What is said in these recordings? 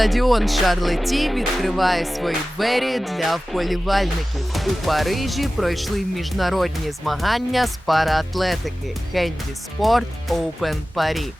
Стадіон Шарлеті відкриває свої двері для вболівальників. У Парижі пройшли міжнародні змагання з параатлетики Хенді Спорт Open Парі.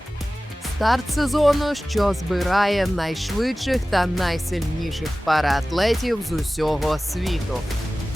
Старт сезону, що збирає найшвидших та найсильніших параатлетів з усього світу.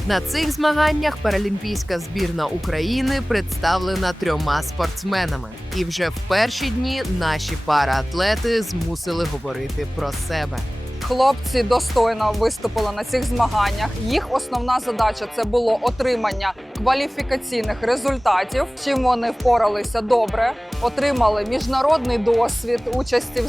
На цих змаганнях паралімпійська збірна України представлена трьома спортсменами. І вже в перші дні наші параатлети змусили говорити про себе. Хлопці достойно виступили на цих змаганнях. Їх основна задача це було отримання кваліфікаційних результатів. Чим вони впоралися добре, отримали міжнародний досвід участі в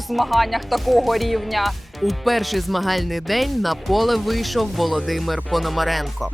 змаганнях такого рівня. У перший змагальний день на поле вийшов Володимир Пономаренко.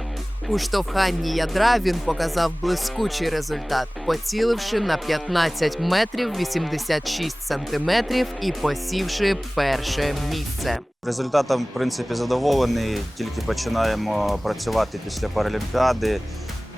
У штовханні ядра він показав блискучий результат, поціливши на 15 метрів 86 сантиметрів і посівши перше місце. Результатом, в принципі, задоволений. Тільки починаємо працювати після Паралімпіади.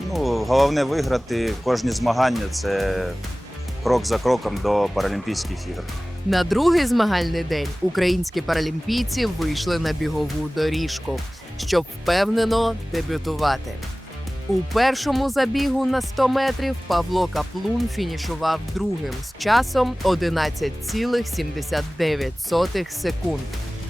Ну, головне виграти кожні змагання це крок за кроком до Паралімпійських ігор. На другий змагальний день українські паралімпійці вийшли на бігову доріжку, щоб впевнено дебютувати. У першому забігу на 100 метрів Павло Каплун фінішував другим з часом 11,79 секунд.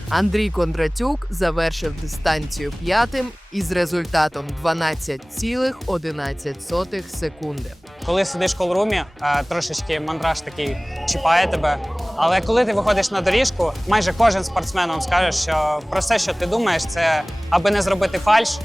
Андрій Кондратюк завершив дистанцію п'ятим із результатом 12,11 секунди. Коли сидиш в колрумі, трошечки мандраж такий чіпає тебе. Але коли ти виходиш на доріжку, майже кожен спортсмен вам скаже, що про все, що ти думаєш, це аби не зробити фальш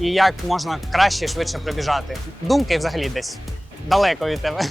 і як можна краще і швидше пробіжати. Думки взагалі десь далеко від тебе.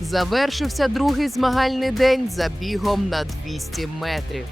Завершився другий змагальний день забігом на 200 метрів.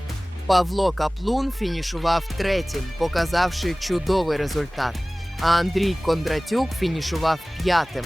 Павло Каплун фінішував третім, показавши чудовий результат. А Андрій Кондратюк фінішував п'ятим.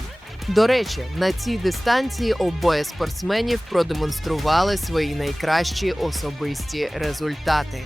До речі, на цій дистанції обоє спортсменів продемонстрували свої найкращі особисті результати.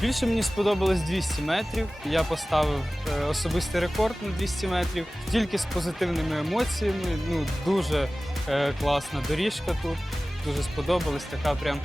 Більше мені сподобалось 200 метрів. Я поставив е, особистий рекорд на 200 метрів, тільки з позитивними емоціями. Ну дуже е, класна доріжка тут. Дуже сподобалась, така прям,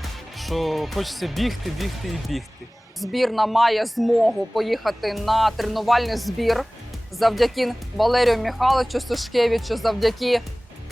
що хочеться бігти, бігти і бігти. Збірна має змогу поїхати на тренувальний збір завдяки Валерію Михайловичу Сушкевичу, завдяки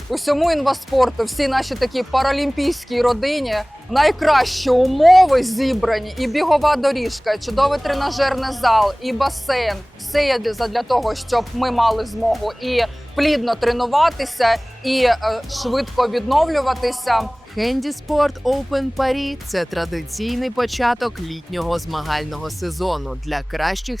усьому інваспорту, всій нашій такій паралімпійській родині. Найкращі умови зібрані, і бігова доріжка, і чудовий тренажерний зал, і басейн. Все є для- того, щоб ми мали змогу і плідно тренуватися, і е, швидко відновлюватися. Хенді Спорт Open Парі це традиційний початок літнього змагального сезону для кращих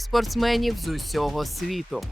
спортсменів з усього світу,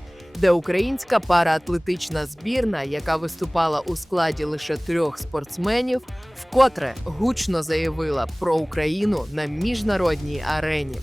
де українська параатлетична збірна, яка виступала у складі лише трьох спортсменів, вкотре гучно заявила про Україну на міжнародній арені,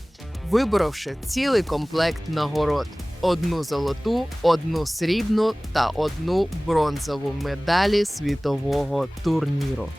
виборовши цілий комплект нагород. Одну золоту, одну срібну та одну бронзову медалі світового турніру.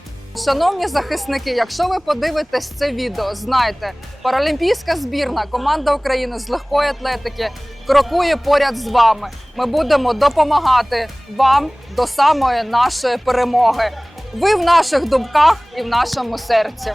Шановні захисники, якщо ви подивитесь це відео, знайте, паралімпійська збірна, команда України з легкої атлетики крокує поряд з вами. Ми будемо допомагати вам до самої нашої перемоги. Ви в наших думках і в нашому серці.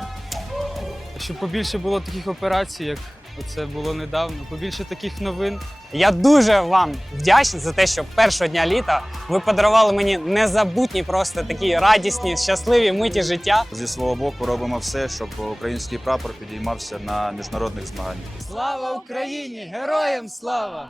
Щоб побільше було таких операцій, як це було недавно, побільше таких новин. Я дуже вам вдячний за те, що першого дня літа ви подарували мені незабутні, просто такі радісні, щасливі миті життя. Зі свого боку робимо все, щоб український прапор підіймався на міжнародних змаганнях. Слава Україні! Героям слава!